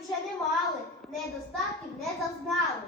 вже не мали, недостатків не зазнали.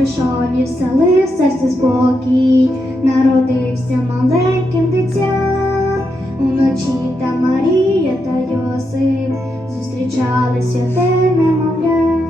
Капюшоні вселив серце спокій, народився маленьким дитям. Уночі та Марія та Йосип зустрічали те немовля.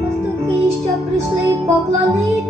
Пастухи, що прийшли поклонити.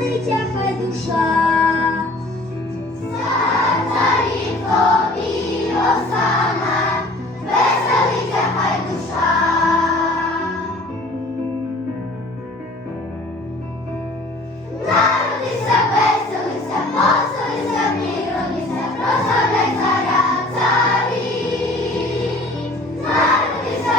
кличе хай душа.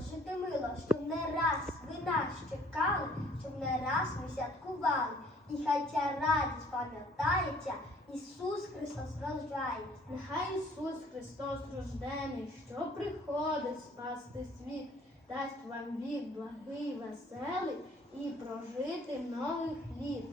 жити мило, щоб не раз ви нас чекали, щоб не раз ми святкували. І хай ця радість пам'ятається, Ісус Христос рождає. Нехай Ісус Христос рождений, що приходить спасти світ, дасть вам вік, благий, веселий і прожити нових літ.